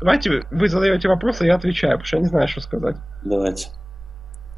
Давайте вы задаете вопросы, я отвечаю, потому что я не знаю, что сказать. Давайте.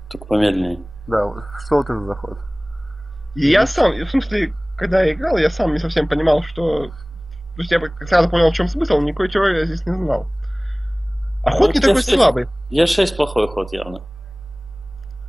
Только помедленнее. Да, что это за заход? И я сам, в смысле, когда я играл, я сам не совсем понимал, что... То есть я сразу понял, в чем смысл, но никакой теории я здесь не знал. А ход Ну, не такой шесть. слабый. Я 6 плохой ход явно.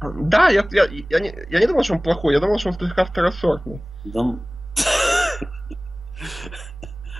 Да, я, я, я, не, я не думал, что он плохой, я думал, что он слегка второсортный. Да,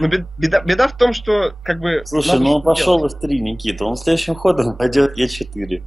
Но бе- беда, беда в том, что как бы... слушай, ну он пошел делать. в F3, Никита. Он следующим ходом пойдет Е4.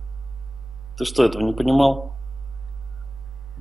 Ты что, этого не понимал?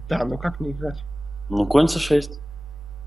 Да, ну как не играть? Ну, конь C6.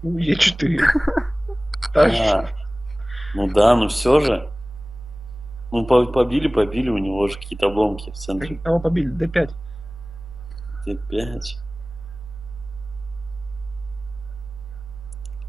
Ну, Е4. Так что- А, ну да, ну все же. Ну, по- побили, побили, у него же какие-то обломки в центре. Кого побили? D5. Т5.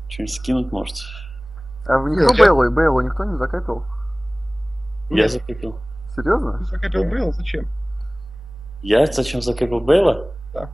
Что-нибудь скинуть можете? А в я- Бейлу и Бейлу никто не закапил? Я Нет. закрепил. Серьезно? Закопил был, зачем? Я зачем закрепил Бейла? Да.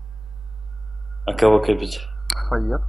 А кого копить? Файет.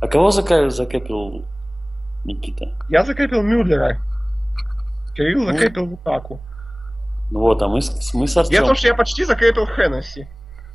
А кого зака- закрепил Никита? Я закрепил Мюллера. Кирилл Ну. закрепил Лукаку. Ну вот, а мы, с- мы с Я Артем. то, что я почти закрепил Хеннесси.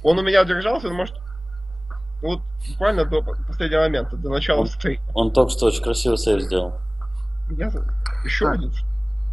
Он у меня удержался, но может... Вот буквально до последнего момента, до начала Он- встречи. Он только что очень красивый сейв сделал. Я за- Еще А. один.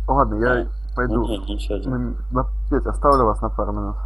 Ладно, я Ну пойду. нет, ничего. себе. Ну, на- Петя, оставлю вас на пару минут.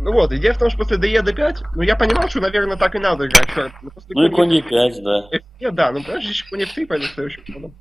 Ну вот, идея в том, что после DE D5, ну я понимал, что, наверное, так и надо играть, черт. Ну и конь конь Е5, да. F3, да, ну подожди, еще конь F3 пойдет следующим ходом.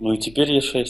Ну и теперь Е6.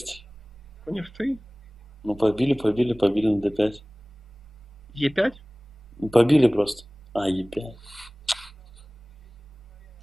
Конь F3, Ну побили, побили, побили на D5. E5. Ну, побили просто. А, Е5.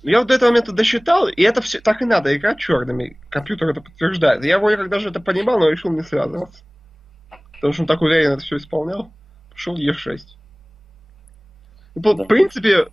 Я вот до этого момента досчитал, и это все так и надо играть черными. Компьютер это подтверждает. Я вроде как даже это понимал, но решил не связываться. Потому что он так уверенно это все исполнял. Пошел Е6. Ну, Да. В принципе,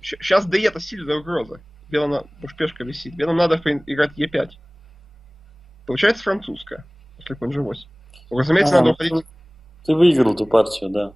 сейчас DE это сильная угроза. Потому что пешка висит. Белым надо играть Е5. Получается французская. После конь G8. Ну, Разумеется, А, надо ну, уходить... ты, ты выиграл эту партию, да.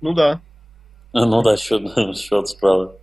Ну да. Ну да, счет, счет справа.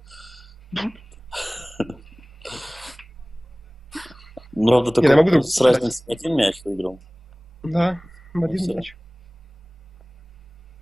Ну, Правда, только я могу с разницей один мяч выиграл. Да, в один всё. мяч.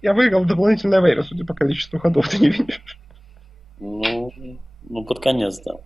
Я выиграл дополнительное время, судя по количеству ходов, ты не видишь. Ну, ну под конец, да.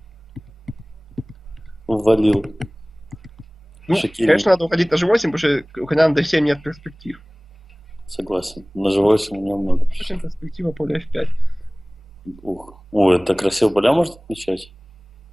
Ввалил. Ну, Шокирует. конечно, надо уходить на G8, потому что у коня на D7 нет перспектив. Согласен. На живой у меня много. Очень перспектива поля F5. Ух. Ой, это красиво поля может отмечать.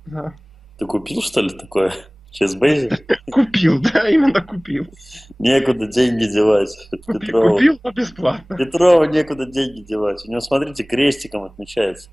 Да. Ты купил, что ли, такое? Через бейзи? Купил, да, именно купил. Некуда деньги девать. Купи-. Купил, но бесплатно. Петрова некуда деньги девать. У него, смотрите, крестиком отмечается.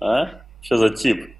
А? Что за тип?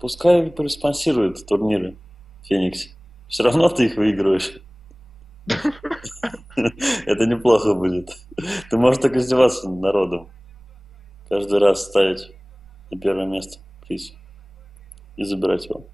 Пускай проспонсирует турниры в Фениксе. Все равно ты их выигрываешь. Это неплохо будет. Ты можешь так издеваться над народом. Каждый раз ставить на первое место приз. И забирать его.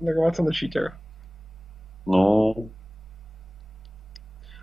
Нарываться на читера. Ну,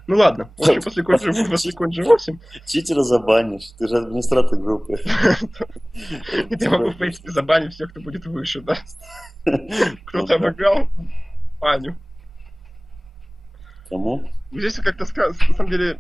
Ну ладно, после конь G8, после конь G8 читера забанишь. Ты же администратор группы. я могу, в принципе, забанить всех, кто будет выше, да. Кто-то обыграл Аню. Кому? Ну, Здесь как-то, на самом деле,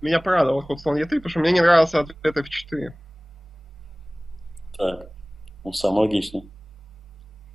меня порадовал ход слон Е3, потому что мне не нравился ответ F4. Так. Ну, самое логично.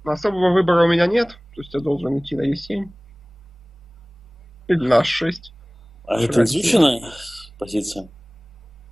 Но особого выбора у меня нет, то есть я должен идти на Е7. Или на H6. А это изученная позиция?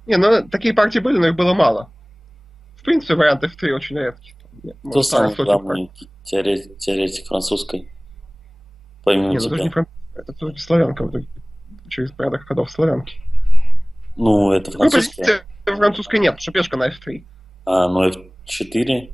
Не, ну такие партии были, но их было мало. В принципе, вариант F3 очень редкий. Нет, Кто самый главный теоретик, теоретик французской? Помимо. Не, ну не тебя. Это все-таки славянка, вот, через порядок ходов славянки. Ну, это французская. позиции французской нет, что пешка на F3. А, ну F4.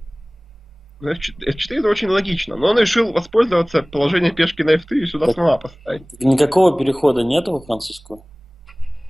Ну, F4 F4 это очень логично, но он решил воспользоваться положением пешки на F3 и сюда Так. слона поставить. Так Никакого перехода нету во французскую?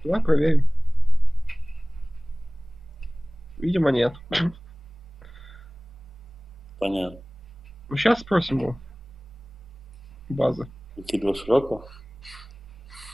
Давай проверим. Видимо, нет. Понятно. Ну, сейчас спросим его. Базы. Кирилл Широков.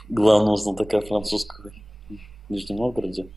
Главного знатока французского в Нижнем Новгороде.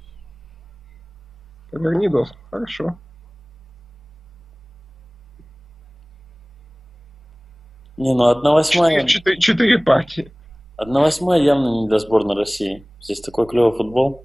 Доску. Хорошо. Не, ну одна восьмая, Четыре, четыре партии. одна восьмая явно не для сборной России. Здесь такой клевый футбол.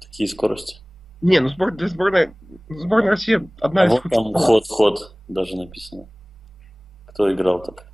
Такие скорости. Не, ну сбор, для сборной, сборная России одна А из вот там худших. ход, ход даже написано. Кто играл так?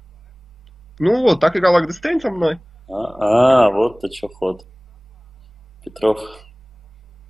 Ну вот, так играл Агдестейн со мной. А, а, вот ты что ход. Петров.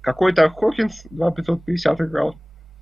Какой-то Хокинс 2550 играл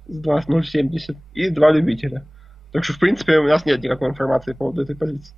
с 2.070 и два любителя. Так что, в принципе, у нас нет никакой информации по поводу этой позиции.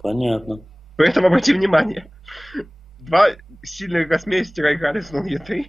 Понятно. При этом обрати внимание, два сильных гроссмейстера играли с Е3,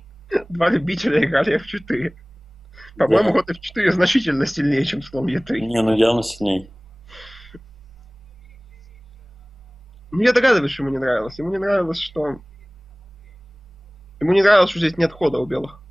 два любителя играли F4. По-моему, Да. ход F4 значительно сильнее, чем слон Е3. Не, ну явно сильней. Я догадываюсь, что ему не нравилось. Ему не нравилось, что... Ему не нравилось, что здесь нет хода у белых.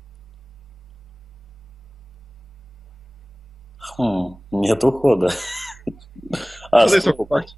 Хм, нет ухода. А, Смотри, сколько? партий.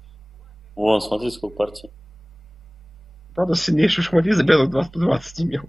Вон, смотри, сколько партий. Правда, сильнейший шмали за белых 220 имел.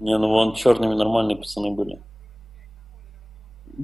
Не, ну вон черными нормальные пацаны были.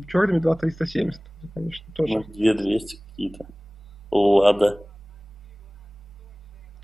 Черными 2370. Это, конечно, тоже. Ну, 2200 какие-то. Лада.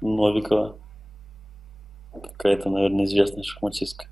Новикова. Какая-то, наверное, известная шахматистка.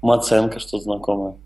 Маценко, что знакомое.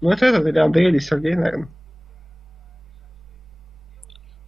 Ну, это этот, или Андрей, или Сергей, наверное.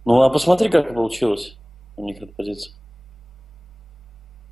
Ну, а посмотри, как получилось у них эта позиция.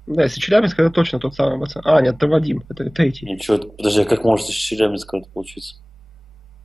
Да, если Челябинск, это точно тот самый пацан. А, нет, это Вадим, это третий. Ничего, подожди, а как может из Челябинска это получиться?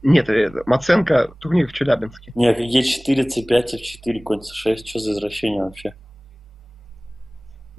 Нет, это Маценко, турнир в Челябинске. Не, Е4, С5, F4, конь С6, что за извращение вообще?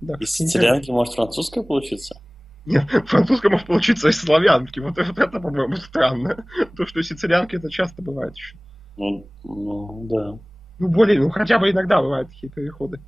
Да, Из сицилианки может французская получиться? Нет, французском может получиться из славянки. Вот это, это, по-моему, странно. То, что сицилианки это часто бывает еще. Ну, ну да. Ну, более, ну, хотя бы иногда бывают такие переходы.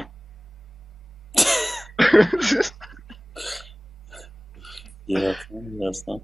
Ясно, ясно.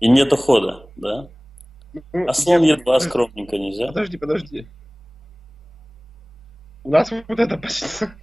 И нет ухода, да? Ну, А слон я- Е2 скромненько нельзя? Подожди, подожди. У нас вот позиция.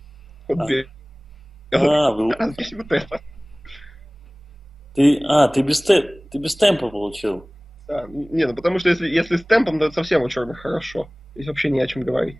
Вот А. белый. А, вы- А здесь вот это. ты, а, ты без, те- ты без темпа получил. Да, не, ну потому что если, если с темпом, то это совсем у черных хорошо. Здесь вообще не о чем говорить.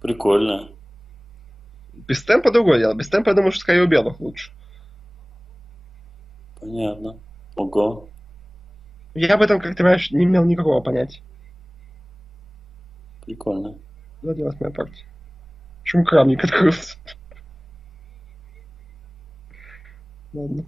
Прикольно. Без темпа другое дело. Без темпа, я думаю, что скорее у белых лучше. Понятно. Ого. Я об этом, как ты понимаешь, не имел никакого понятия. Прикольно. Куда делась моя партия? Почему крамник открылся? Ладно.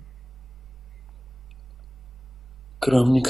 Крамник.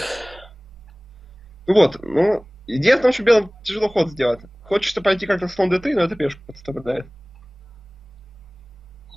Ну вот, ну, идея в том, что белым тяжело ход сделать. Хочется пойти как-то слон d3, но это пешку подставляет.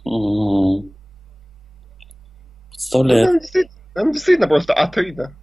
Ну, Представляет. там действительно, там действительно просто А3, да.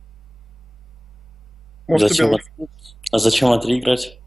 Может, Зачем белых, А- А зачем А3 играть?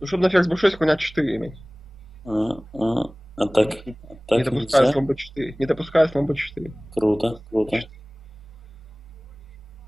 ну, чтобы на ферзь b6 коня 4 иметь. А, а, а так, а не так допуская нельзя? слон b4. Не допуская слон b4. Круто, круто.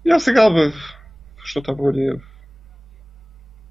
Я сыграл бы что-то вроде,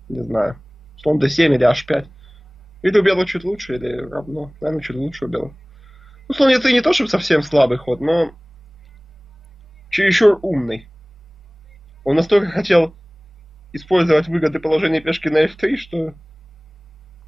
не знаю, слон d7 или h5. Или у белых чуть лучше, или равно. Наверное, чуть лучше у белых. Ну, слон e3 не то, чтобы совсем слабый ход, но чересчур умный. Он настолько хотел использовать выгоды положения пешки на f3, что,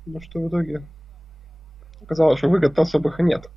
ну, что в итоге оказалось, что выгод особых нет.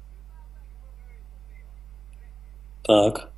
Так.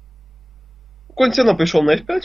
Конь равно пришел на f5.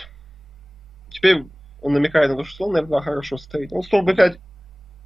Теперь он намекает на то, что слон на f2 хорошо стоит. Ну, слон b5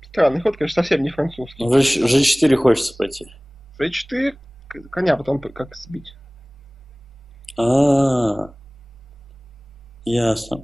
странный ход, конечно, совсем не французский. Ну, в G4 хочется пойти. c4, к- коня потом как сбить. А, ясно.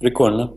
Прикольно.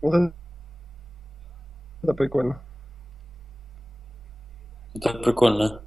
Вот это, это прикольно. Это прикольно.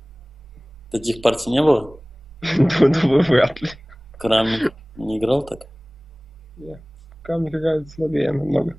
Таких партий не было? Думаю, вряд ли. Крамник не играл так? Не. Камник играет слабее намного.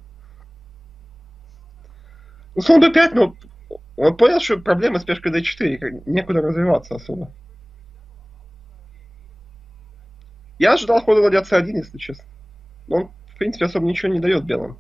Ну, слон b5, но он понял, что проблема с пешкой d4, как- некуда развиваться особо. Я ожидал хода ладья c1, если честно. Он, в принципе, особо ничего не дает белым. Принципиально. Ладья c1, слон d7, и слон надо ход придумывать. Может быть, слон b5 не так и плохо. Может быть, слон b5 не так и плохо. Но, честно говоря, я бы ожидал, что ладья c1 слон d7 и слон надо ход придумывать. Может быть, слон b5 не так и плохо. Может быть, слон b5 не так и плохо. Но, честно говоря, я бы ожидал, что ладья c1 слон d7 и слон надо ход придумывать.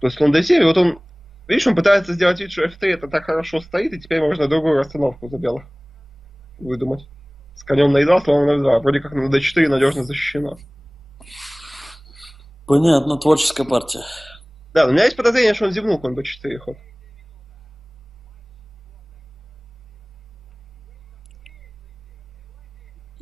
То есть слон d7, и вот он, видишь, он пытается сделать вид, что f3 это так хорошо стоит, и теперь можно другую расстановку за белых выдумать. С конем на e2, слоном на f2. Вроде как на d4 надежно защищено. Понятно, творческая партия. Да, у меня есть подозрение, что он зевнул конь b4 ход.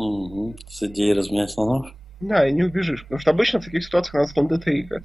Угу. С идеей разменять слонов? Да, и не убежишь. Потому что обычно в таких ситуациях надо слон d3 играть.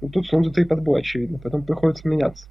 Но тут слон d3 подбой, очевидно. Поэтому приходится меняться.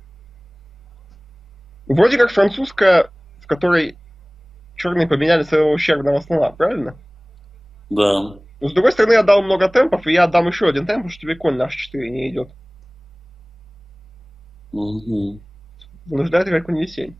Вроде как французская, в которой черные поменяли своего ущербного слона, правильно? Да. Но с другой стороны, я дал много темпов, и я отдам еще один темп, что тебе конь на h4 не идет. Угу. Вынуждает играть конь e7.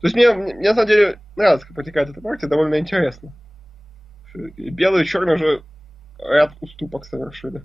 То есть мне, мне, на самом деле нравится, как протекает эта партия, довольно интересно. Белые и черные уже ряд уступок совершили.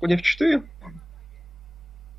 Конь f4.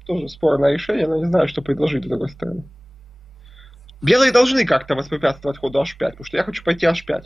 Тоже спорное решение, но не знаю, что предложить с другой стороны. Белые должны как-то воспрепятствовать ходу h5, потому что я хочу пойти h5.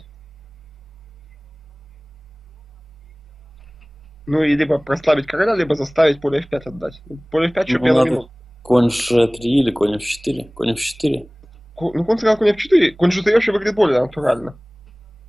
Ну и либо прославить короля, либо заставить поле f5 отдать. Поле f5 еще Ну, белые надо-. Конь G3 или конь F4? Конь F4. Ко- Ну, конь сыграл конь f4. Конь g3 вообще выглядит более натурально.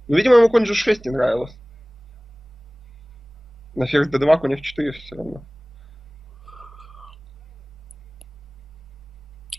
Но, видимо, ему конь g6 не нравилось. На ферзь d2 конь f4 все равно.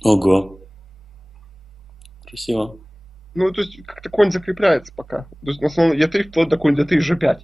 Ого. Красиво. Ну, то есть, как-то конь закрепляется пока. То есть, на слон e3 вплоть до конь d3 g5.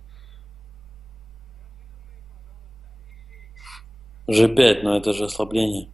G5, но это же ослабление.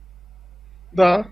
Да.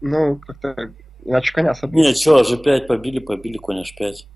Ну, как-то иначе коня собьют. Не, чё, G5 побили, побили, конь H5.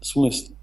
В смысле?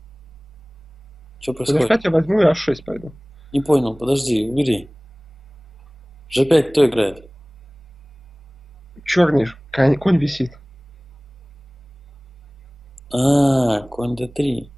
Что Конь происходит? f5 я возьму и h6 пойду. Не понял, подожди, убери. G5 кто играет? Черный конь, конь висит. А, конь D3.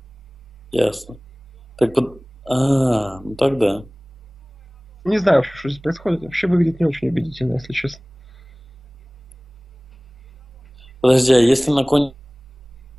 Ясно. Так под... А, ну тогда. Не знаю вообще, что здесь происходит. Вообще выглядит не очень убедительно, если честно. Подожди, а если на конь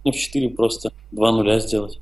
F4 просто два нуля сделать?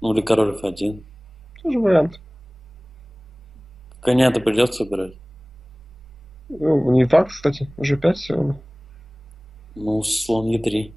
Ну или король F1. Тоже вариант. Коня-то придется убирать. Ну, не факт, кстати. g5 все равно. Ну, слон E3.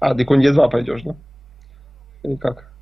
А, ты конь e2 пойдешь, да? Или как?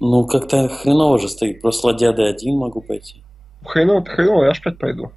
Ну, как-то хреново же стоит. Просто ладья D1 могу пойти. Хреново, хреново, я h5 пойду.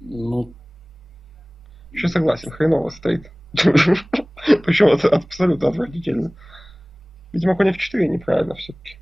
Ну, Еще согласен, хреново стоит. Причем это абсолютно отвратительно. Видимо, конь f4 неправильно все-таки.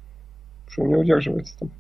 Что он не удерживается там.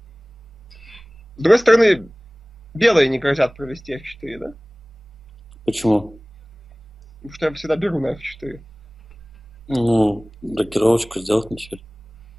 С другой стороны, белые не грозят провести f4, да? почему? Потому что я всегда беру на f4. Ну, блокировочку сделать ничего.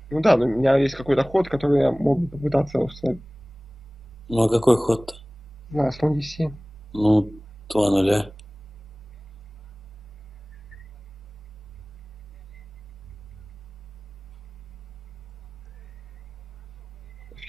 Ну да, но у меня есть какой-то ход, который я мог бы попытаться установить. Ну, а какой ход-то? Знаю, слон e7. Ну, два нуля.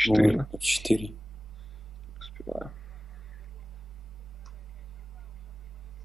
f4, да? Ну, 4. успеваю.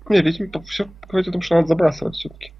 Не, видимо, все говорит о том, что надо забрасывать все-таки.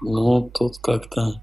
Ну, тут как-то...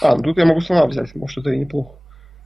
А, ну тут я могу слона взять, может это и неплохо.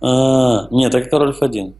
А, нет, так король F1.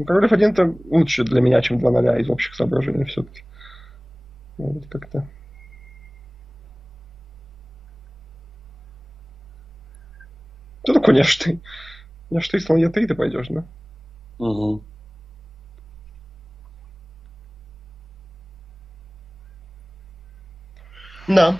Ну, король f1 это лучше для меня, чем 2 0 из общих соображений все-таки. Вот как-то. Что такое не ты? Не ты, слон e3 ты пойдешь, да? Угу. Да.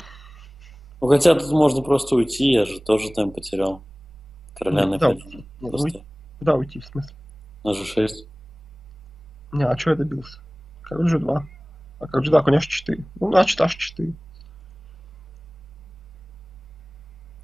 Ну, хотя тут можно просто уйти, я же тоже там потерял. Короля Ну, на да. 5. Ну, Просто Куда уйти, в смысле? на G6. Не, а что я добился? Король g2. А король g2, конь h4. Ну, значит, h4.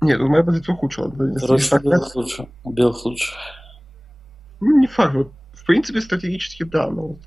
Нет, тут моя позиция ухудшила. Да, Короче, так белых лучше. Белых лучше. Ну, не факт. Вот, в принципе, стратегически да, но вот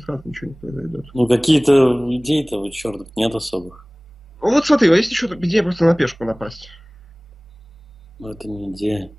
сразу ничего не произойдет. Ну, какие-то идеи-то у черных нет особых. Ну, вот смотри, а есть еще идея просто на пешку напасть. Но это не идея.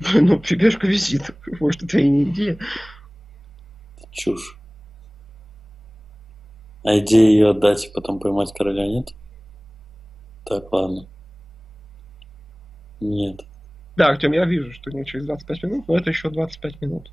Ну, пешка висит. Может, это и не идея. Это чушь. А идея ее отдать и потом поймать короля нет? Так, ладно. Нет. Да, Артем, я вижу, что не через 25 минут, но это еще 25 минут.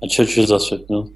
А что через 25 минут?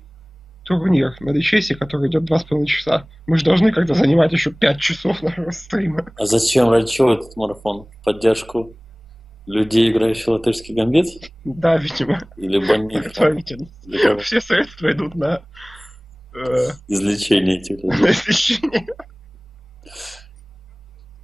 Турнир на Личесе, который идет 2,5 часа. Мы же должны как-то занимать еще 5 часов нашего стрима. А зачем? Ради чего этот марафон? Поддержку людей, играющих в латышский гамбит? Да, видимо. Или больных? Все средства идут на э, Излечение этих людей. на лечение.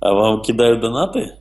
А вам кидают донаты?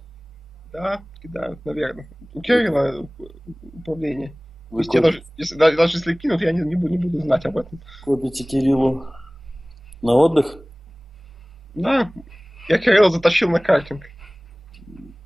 Да, кидают, наверное. У Кирилла управление. Вы я даже, если, да- даже если кинут, я не, не буду, не буду знать об этом. копите Кириллу на отдых? Да, я Кирилла затащил на картинг.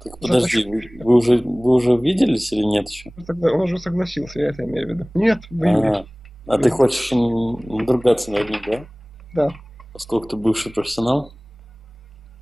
Так подожди, вы, вы уже, вы уже виделись или нет еще? Он уже согласился, я это имею в виду. Нет, в июле. А, а ты хочешь надругаться над ним, да? Да. Поскольку ты бывший профессионал?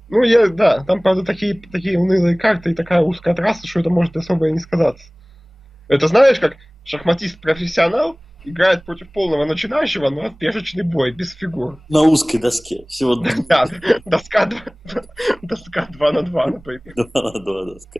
Ну, я, да, там, правда, такие, такие унылые карты и такая узкая трасса, что это может особо и не сказаться. Это знаешь, как шахматист-профессионал играет против полного начинающего, но пешечный бой, без фигур. На узкой доске. Всего Да, доска 2, доска 2 на 2, например. два на два доска.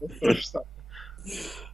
Вот то же самое.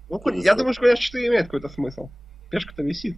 Ну, я думаю, что конечно 4 имеет какой-то смысл. Пешка-то висит,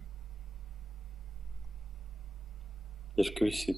Пешка висит.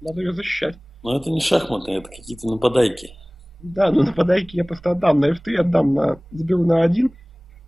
надо ее защищать. Но это не шахматы, это какие-то нападайки. Да, ну нападайки я просто отдам на F3, отдам на... Заберу на 1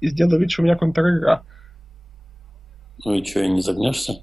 и сделаю вид, что у меня контр-игра. Ну и что, и не загнешься?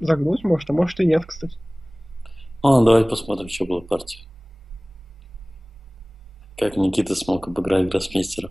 Загнуть может, а может и нет, кстати. А, давай посмотрим, что было в партии. Как Никита смог обыграть гроссмейстера.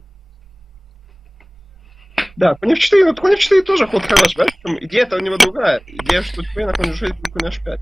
Да, конь F4, ну конь F4 тоже ход хороший, понимаешь? Идея-то у него другая. Идея, что теперь на конь G6 будет конь H5.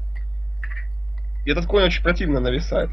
И этот конь очень противно нависает.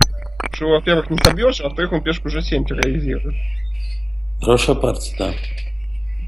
Что, во-первых, не собьешь, а во-вторых, он пешку G7 терроризирует. Хорошая партия, да.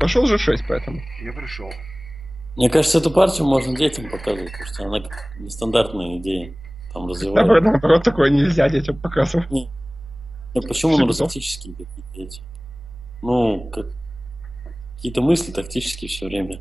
Пошел G6 поэтому. Я пришел. Мне кажется, эту партию можно детям показывать, потому что она как нестандартные идеи там Наоборот, развивает. наоборот, такое нельзя детям показывать. Ну, почему Что? тактические какие-то эти? Ну, как... какие-то мысли тактические все время.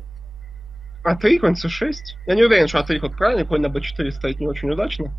А 3 конь c6? Я не уверен, что А3 ход правильный, конь на b4 стоит не очень удачно.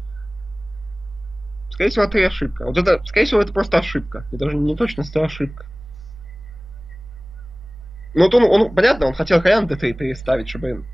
Скорее всего, А3 ошибка. Вот это, скорее всего, это просто ошибка. И даже не точность, а ошибка. Ну вот он, он, понятно, он хотел на d3 переставить, чтобы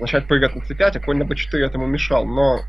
начать прыгать на c5, а конь на b4 этому мешал, но...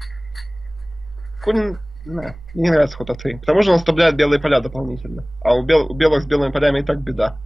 Конь, не мне не нравится ход А3. Потому что он оставляет белые поля дополнительно. А у, бел, у белых с белыми полями и так беда.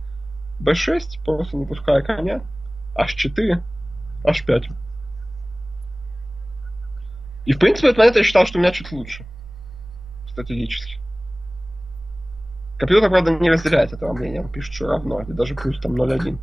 b6, просто не пуская коня. h4, h5. И, в принципе, этот момент я считал, что у меня чуть лучше. Стратегически. Компьютер, правда, не разделяет этого мнения. Он пишет, что равно, или даже плюс там 0,1.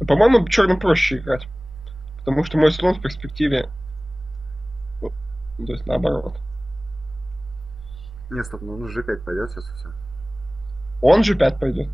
Но, по-моему, черным проще играть. Потому что мой слон в перспективе... ну, То есть наоборот. Не, стоп, ну он G5 пойдет сейчас и все. Он же 5 пойдет.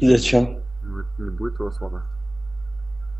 И зачем? Ну, не будет его слона.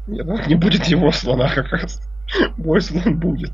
Нет, ну, не будет его слона как раз. Мой слон будет.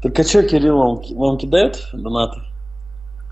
Так а что, Кирилл, вам, вам кидают донаты?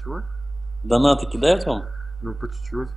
Чего? Донаты кидают вам? Ну, по чуть-чуть.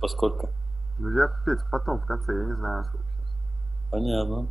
Поскольку? Ну, я, Петь, потом, в конце, я не знаю, сколько сейчас. Понятно.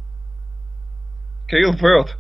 Кирилл врет.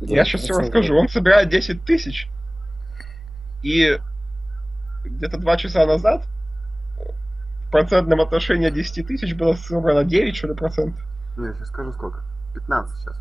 Да, Я сейчас все расскажу. Он собирает 10 тысяч. И где-то два часа назад в процентном отношении 10 тысяч было собрано 9, что ли, процентов. Не, я сейчас скажу сколько. 15 сейчас.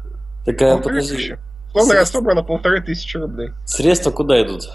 Такая, подожди, говоря, собрано полторы тысячи рублей. средства куда идут?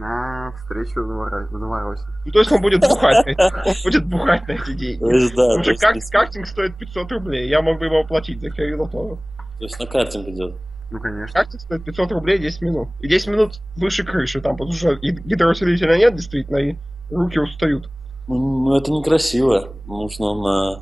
На встречу в Новороссии. Ну, то есть он будет бухать он будет бухать на эти деньги. Да, то есть- картинг стоит 500 рублей. Я мог бы его оплатить за Кирилла тоже. то есть на картинг идет. Ну, конечно. Картинг стоит 500 рублей 10 минут. И 10 минут выше крыши там, потому что гидроусилителя нет, действительно, и руки устают. Ну, ну, это некрасиво. Нужно на,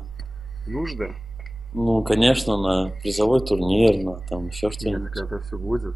Нужды? ну, конечно, на призовой турнир, на там еще Нет, что-нибудь. так это все будет.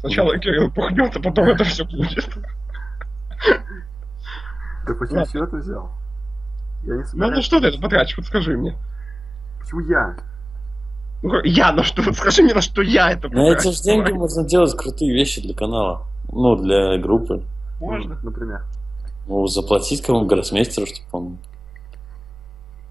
Сначала Кирилл пухнет, а потом это все будет. Ты почему все это взял? Я не Ну, собираюсь. ну что ты это потратишь, вот скажи мне. Почему я? Ну, я на что? Вот скажи мне, на что я это На эти же потрачу. деньги можно делать крутые вещи для канала. Ну, для группы. Можно. Ну, Например. Ну, заплатить кому гроссмейстеру, чтобы он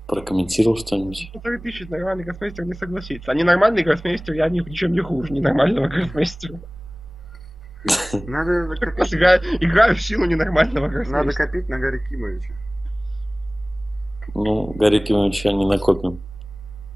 прокомментировал что-нибудь. Полторы тысячи нормальный гроссмейстер не согласится. А ненормальный гроссмейстер я ни, ничем не хуже ненормального гроссмейстера. Надо копить, играю, в силу ненормального надо копить на Гарри Кимовича. Ну, Гарри Кимовича не накопим.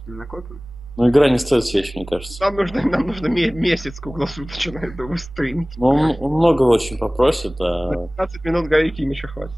Не накопим? Ну, игра не стоит свеч, мне кажется. Нам нужно, нам нужно ме- месяц круглосуточно это стримить. Ну, он, он много очень попросит, а 15 минут Гарри Кимича хватит.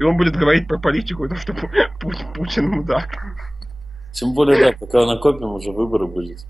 И он будет говорить про политику, то, что Пу- Пу- Путин мудак. тем более, да, пока накопим, уже выборы будет.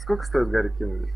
Сколько стоит Гарри Кимович?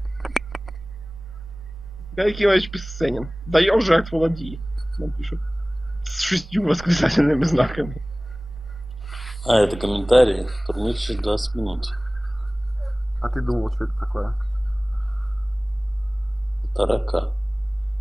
Гарри Кимович бесценен. Даешь жертву ладьи. Нам пишут. С шестью восклицательными знаками. А, это комментарий. Турнир через 20 минут. А ты думал, что это такое? Тарака.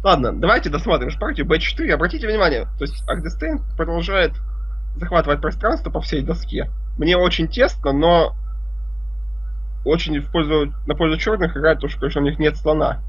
Ладно, давайте досмотрим партию B4. Обратите внимание, то есть Агдестейн продолжает захватывать пространство по всей доске. Мне очень тесно, но очень в пользу, на пользу черных играет то, что, конечно, у них нет слона.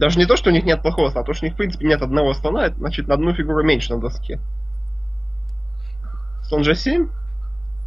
Даже не то, что у них нет плохого слона, а то, что у них, в принципе, нет одного слона, это значит на одну фигуру меньше на доске. Слон G7.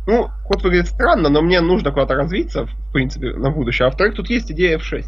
Ну, ход выглядит странно, но мне нужно куда-то развиться, в принципе, на будущее. А во-вторых, тут есть идея F6.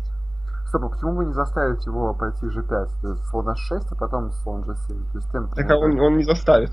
Стоп, а почему вы не заставите его пойти G5? То есть слон H6, а потом слон G7. То есть темп Так а он, он не заставит.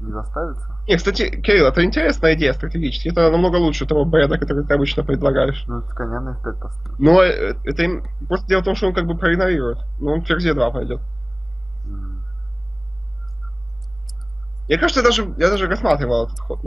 Не заставится? Не, кстати, Кирилл, это интересная идея стратегически. Это намного лучше того бреда, который ты обычно предлагаешь. Ну, это коня на F5 поставить. Но э, это им... просто дело в том, что он как бы проигнорирует. Но он ферзь 2 пойдет. М. Мне кажется, я даже, я даже рассматривал этот ход.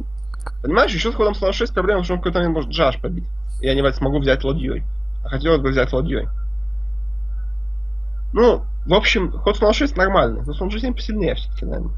Понимаешь, еще с ходом слона 6 проблема, что он в какой-то момент может джаш побить. И я не смогу взять ладьей. А хотелось бы взять ладьей. Ну, в общем, ход слона 6 нормальный. Но слон G7 посильнее все-таки, наверное.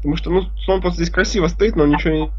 Потому что, ну, слон просто здесь красиво стоит, но ничего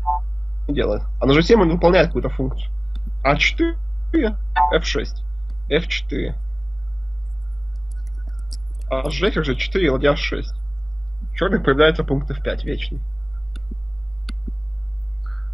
не, делает. А на G7 он выполняет какую-то функцию. А4, F6, F4. А G, как же 4, ладья 6. Черных появляется пункт F5 вечный.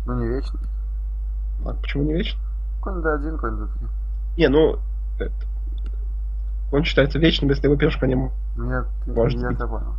Ну, не вечно. А почему не вечно? Конь D1, конь D3. Не, ну, это, он считается вечным, если его пешка не м- Ну, я, Может я понял.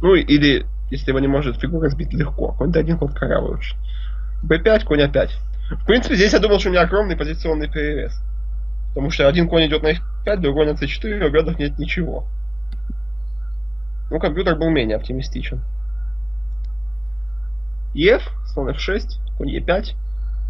Ну, или если его не может фигура сбить легко. Конь D1, ход корявый очень. B5, конь А5. В принципе, здесь я думал, что у меня огромный позиционный перевес. Потому что один конь идет на F5, другой на C4, в рядах нет ничего. Ну, компьютер был менее оптимистичен. EF, слон F6, конь E5.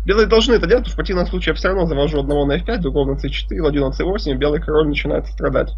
Белые должны это делать, потому что в противном случае я все равно завожу одного на F5, другого на C4, ладью на C8, и белый король начинает страдать.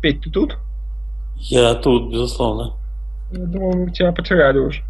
Петь, ты тут? Я тут, безусловно. Я думал, мы тебя потеряли уже.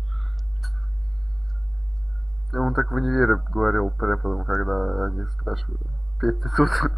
И Он так в универе говорил преподам, когда они спрашивали. Петь, ты тут?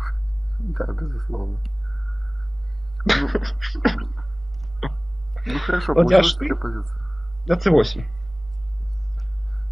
Да, безусловно. Ну, ну хорошо, я получилась такая позиция. На C8.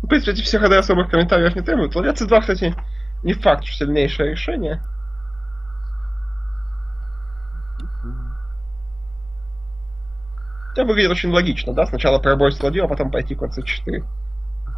Ну, в принципе, эти все ходы особых комментариев не требуют. Ладья C2, кстати, не факт, что сильнейшее решение. Хотя выглядит очень логично, да? Сначала пробросить ладью, а потом пойти конь C4.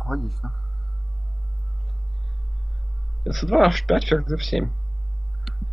Логично. C2, H5, ферзь F7.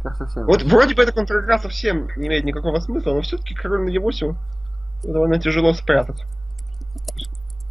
Я совсем. Вот вроде бы эта контр-игра совсем не имеет никакого смысла, но все-таки король на E8 довольно тяжело спрятать.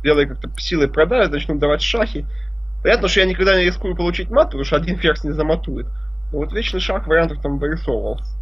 Белые как-то силой продают, начнут давать шахи. Понятно, что я никогда не рискую получить мат, потому что один ферзь не замотует. Но вот вечный шаг вариантов там вырисовывался.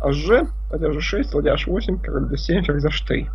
А Ж, ладья G6, ладья H8, король D7, ферзь H3.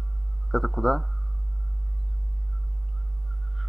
Это куда?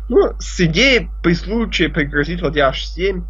Ну, с идеей при случае пригрозить ладья H7.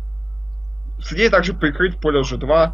С идеей также прикрыть поле G2.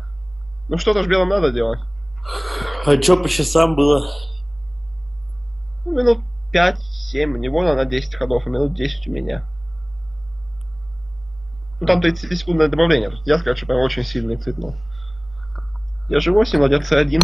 Ну что-то же белым надо делать. А что по часам было? Ну, минут 5-7 у него на 10 ходов, и минут 10 у меня. Ну, там 30 секундное добавление. Я скажу, что прям очень сильный цветнул. Я же 8, ладья C1.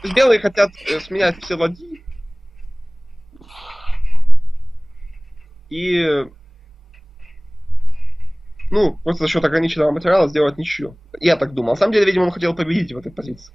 То есть белые хотят э, сменять все ладьи. И... Ну, просто за счет ограниченного материала сделать ничью. Я так думал. На самом деле, видимо, он хотел победить в этой позиции.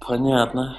Понятно.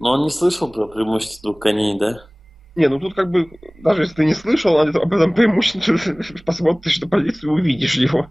Но он не слышал про преимущество двух коней, да? Не, ну тут как бы, даже если ты не слышал об этом преимуществе, посмотришь на позицию, увидишь его.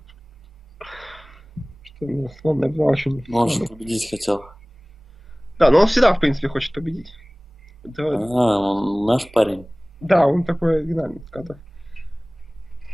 Что слон 2 очень... Может, победить хотел. Да, но он всегда, в принципе, хочет победить. Это- А, он наш парень. Да, он такой оригинальный кадр.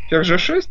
Ферзь G6.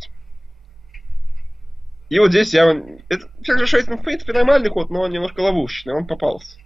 И вот здесь я... Это, ферзь G6, ну, в принципе, нормальный ход, но он немножко ловушечный, он попался.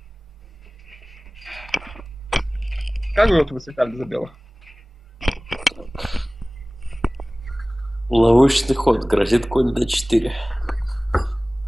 Как вы вот высыхали за белых? Ловушечный ход, грозит конь d4.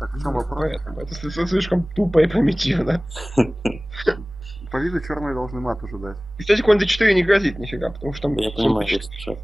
Так, в чем вопрос? Поэтому это слишком тупо и примитивно. По виду черные должны мат уже дать. И, кстати, конь d4 не грозит нифига, потому что там... Я понимаю, есть шаг.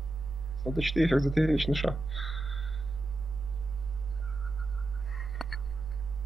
Слон d4, ферзь d3, вечный шаг.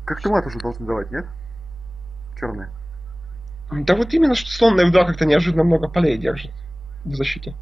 Как-то мат уже должны давать, нет? Черные. Да вот именно, что слон на f2 как-то неожиданно много полей держит в защите.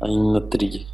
Они на 3.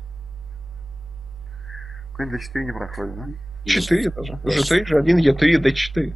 Конь до 4 не проходит, да? 4 даже. G3, G1, E3, D4.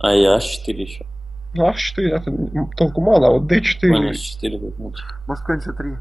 А я h4 еще. Ну, H4 это м, толку мало, а вот Конь D4 h4 будет муть. Может, конь c3?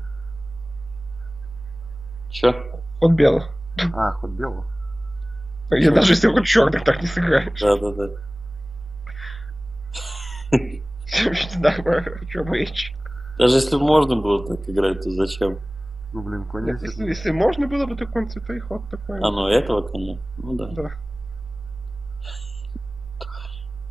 Че? ход белых. А, ход белого. И даже если ход черных так не сыграешь. Да, да, да. Не знаю, о чем речь. Даже если можно было так играть, то зачем? Ну, блин, конь Нет, d4. Если, если можно было бы, то конь c3 ход такой. А, ну этого коня? Ну да. Да.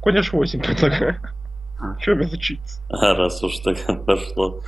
Конь h8 предлагаю. А. Чем изучиться? А, раз уж так пошло.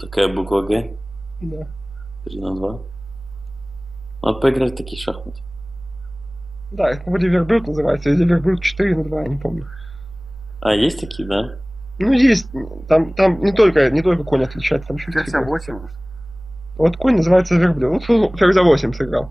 Такая буква Г. Да. 3 на 2. Надо поиграть в такие шахматы. Да, это вроде верблюд называется, или верблюд 4 на 2, я не помню. А, есть такие, да? Ну, есть. Там, там не только, не только конь отличается, там еще фигуры. 8 может? Вот конь называется верблюд. Вот ферзя 8 сыграл.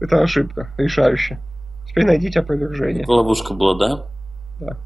Это ошибка, решающая. Теперь найдите опровержение. Ловушка была, да? Да.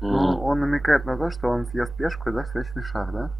Ну, он намекает на то, что он съест пешку и даст вечный шаг, да?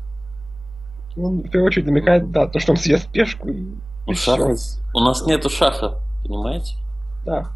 Он в первую очередь намекает, да, то, что он съест пешку и, ну, шах-. У нас нету шаха, понимаете? Да.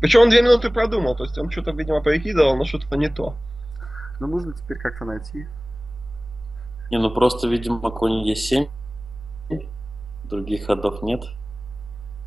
Причем он две минуты продумал, то есть он что-то, видимо, прикидывал, но что-то не то. Но нужно теперь как-то найти. Не, ну просто, видимо, конь Е7. Других ходов нет.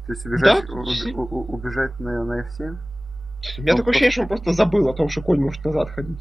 То есть убежать, Да, у- си- у- у- убежать на, на F7? У меня Ну, такое ощущение, что он просто забыл о том, что конь может назад ходить.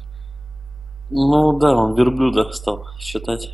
Ну да, он верблюда стал считать.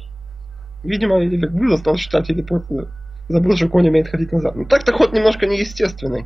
Видимо, или верблюда стал считать, или просто забыл, что конь умеет ходить назад. Ну так-то ход немножко неестественный.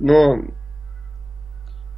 Но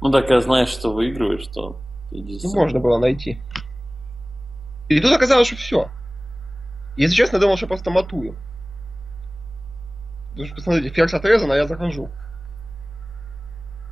Ну да, когда знаешь, что выигрываешь, то ну, можно было найти. И тут оказалось, что все. Если честно, я думал, что просто матую. Потому что, посмотрите, ферзь отрезан, а я захожу.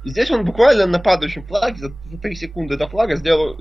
И здесь он буквально на падающем флаге за, за 3 секунды до флага сделал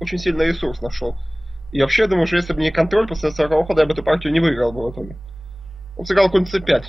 очень сильный ресурс нашел. И вообще, я думаю, что если бы не контроль после 40 хода, я бы эту партию не выиграл бы в итоге. Он сыграл конь c5.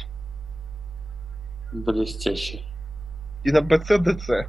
Блестяще. И на bc dc.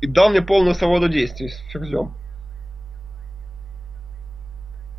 И дал мне полную свободу действий с ферзем.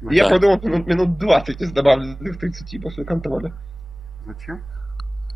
Я Да. продумал минут, минут 20 из добавленных 30 после контроля. Зачем?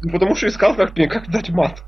Ну, потому что искал, как мне как дать мат.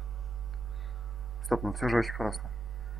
Стоп, ну все же очень просто.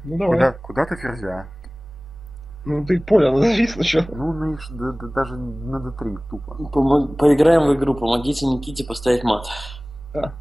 Ну давай. Куда, куда ты ферзя? Ну ты понял, назови сначала. Ну, на да- да- даже на d3 тупо. Помо- Поиграем в игру, помогите Никите поставить мат. Да.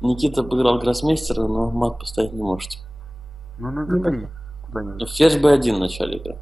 Никита обыграл гроссмейстера, но мат поставить не можете. Ну, на Ну, d3 Ну, куда-нибудь. ферзь b1 в начале игры.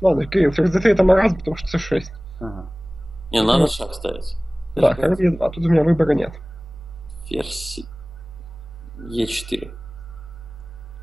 Ладно, Кирилл, ферзь d3 это маразм, потому что c6. Ага. Не, надо шаг ставить. Да, король e2, тут у меня выбора нет. Ферзь Е4.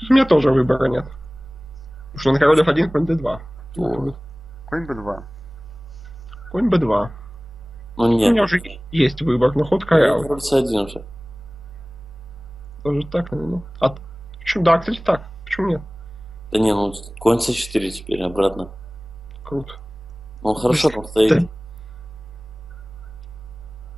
Тут у меня тоже выбора нет. Потому что на король f1, конь d2. О. Конь b2. Конь b2. Ну У меня нет. уже есть выбор, но ход король. Король c1 уже. Даже так, наверное. А почему? Да, кстати, так. Почему нет? Да не, ну конь c4 теперь обратно. Круто. Ну хорошо там стоит.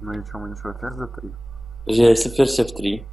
Ну и что, мы ничего, ферзь d3. Подожди, а если ферзь f3?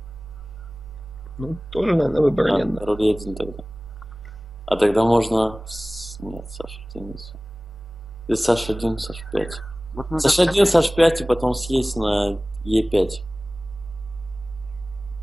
Ну, тоже, наверное, выбора А, нет. да. король e1 тогда. А тогда можно... Нет, Саша 1 Или Саша 1, Саша 5. Вот мы Саша как- 1, Саша 5 и потом съесть на e5.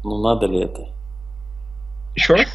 Ну надо ли это? Еще раз?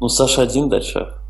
Ну Саша 1 дать шаг.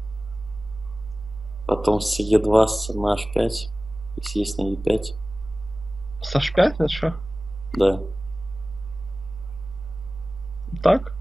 Потом с e2 с- на h5 и съесть на e5. С h5 на шаг? Да. так?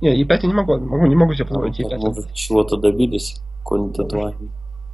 Не, e5 я не могу, могу не могу себе позволить e5. Может, чего-то добились? Конь Т2.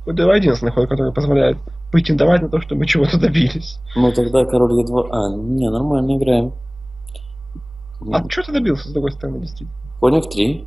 Вот это единственный ход, который позволяет претендовать на то, чтобы мы чего-то добились. Ну тогда король Е2. А, не, нормально играем. А что ты добился, с другой стороны, действительно? Конь F3.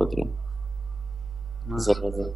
Смотри. Ну, Зараза.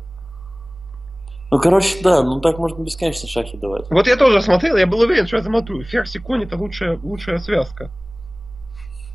Ну, короче, да, ну так можно бесконечно шахи давать. Вот я тоже смотрел, я был уверен, что я замотую. Ферзь и конь это лучшая, лучшая связка.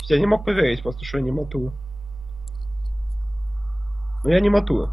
Я не мог поверить просто, что я не матую. Но я не матую.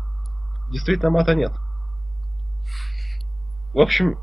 Действительно, мата нет. В общем,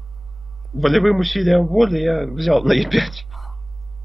волевым усилием воли я взял на e5.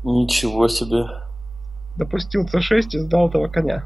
Ничего себе. Допустил c6 и сдал этого коня.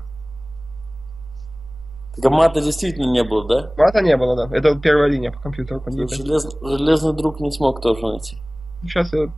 Так а мата действительно не было, да? Мата не было, да. Это первая линия по компьютеру. E5. Желез- Железный друг не смог тоже найти. Сейчас я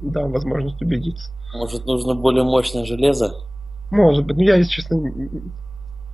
дам возможность убедиться. Может, нужно более мощное железо? Может быть, ну я, если честно,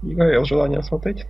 не горел желанием смотреть.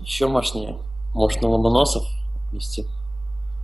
Еще мощнее. Может, на Ломоносов вести?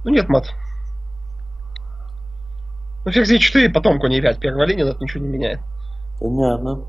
Ну нет, мат. Ну ферзь e4, потом конь e5, первая линия, но это ничего не меняет. Понятно.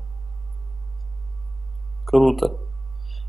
Круто.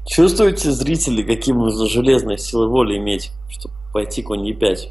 Чувствуете, зрители, каким нужно железной силы воли иметь, чтобы пойти конь e5?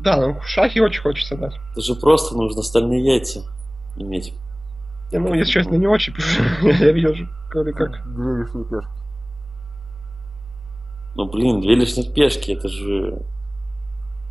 Да, ну шахи очень хочется дать. Это же просто нужно стальные яйца иметь. Я, ну, если честно, не очень, я видел же, кроме как. Две лишние пешки. Ну, блин, две лишних пешки, это же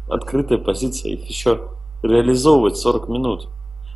открытая позиция. Их еще реализовывать 40 минут.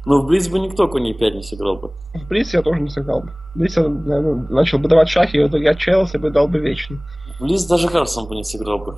Ну, в Близ бы никто конь e5 не сыграл бы. В Блиц я тоже не сыграл бы. В Блиц я ну, начал бы давать шахи, и в итоге отчаялся бы дал бы вечный. В Близ даже Карлсон бы не сыграл бы.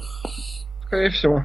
Скорее всего.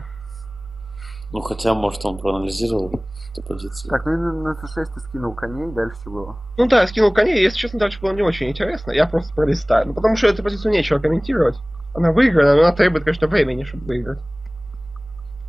Ну, хотя, может, он проанализировал эту позицию. Так, ну и на, на c6 ты скинул коней, дальше что было? Ну да, я скинул коней, если честно, дальше было не очень интересно. Я просто пролистаю. Ну, потому что эту позицию нечего комментировать. Она выиграна, но она требует, конечно, времени, чтобы выиграть.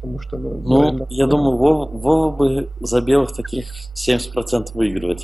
Потому что, ну, Ну, реально- я думаю, Вова, Вова бы за белых таких 70% выигрывает.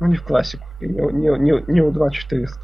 ну не в классику. Не, не, не, не у 2 400.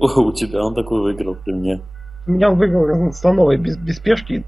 О, у тебя он такой выиграл при мне. У меня он выиграл слоновой без, без пешки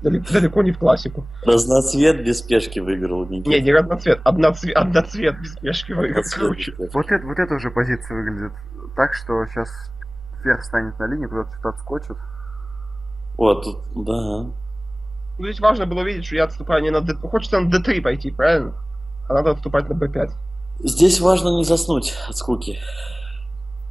далеко, далеко не в классику. Разноцвет без пешки выиграл Никита. Не, не одноцвет, одноцвет, одноцвет без пешки выиграл. Разноцвет пешки. Вот это, вот эта уже позиция выглядит так, что сейчас ферзь станет на линии, куда-то отскочит. Тут, да. Ну, здесь важно было видеть, что я отступаю не на D... Хочется на D3 пойти, правильно? А надо отступать на B5. Здесь важно не заснуть от скуки.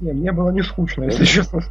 Не, мне было не скучно, если честно.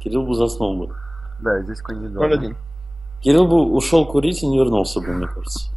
Кирилл бы заснул бы. Да, здесь конь не 0-1. Кирилл бы ушел курить и не вернулся бы, мне кажется.